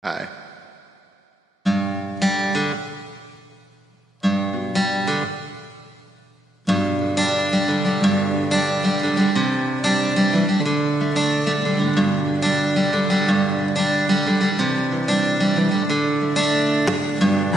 Hi.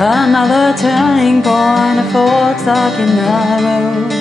Another turning point, a fork stuck in the road.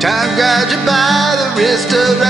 Time grabs you by the wrist, directs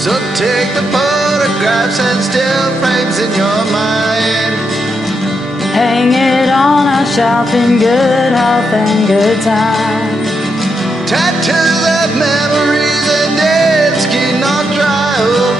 So take the photographs and still frames in your mind. Hang it on a shelf in good health and good time. Tattoos of memories and cannot dry. Oh,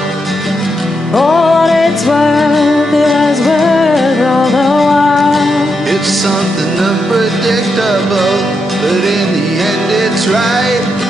For what it's worth, it has worth all the while. It's something unpredictable, but in the end it's right.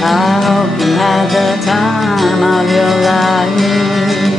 I hope you had the time of your life.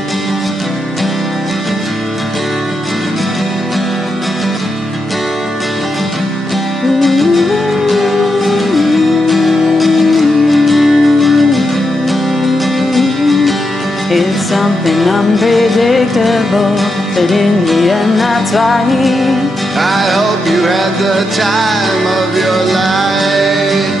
It's something unpredictable, but in the end, that's right. I hope you had the time of your life.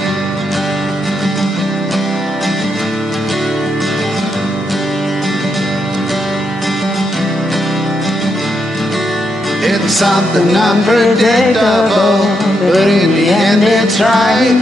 It's something unpredictable, but in the end it's right.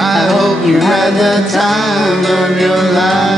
I hope you had the time of your life.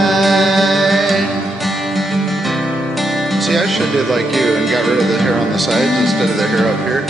I did like you and got rid of the hair on the sides instead of the hair up here.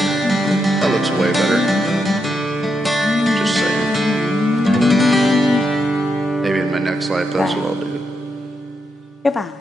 That looks way better. Just saying. Maybe in my next life, that's what I'll do. Goodbye.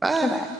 Bye. Goodbye.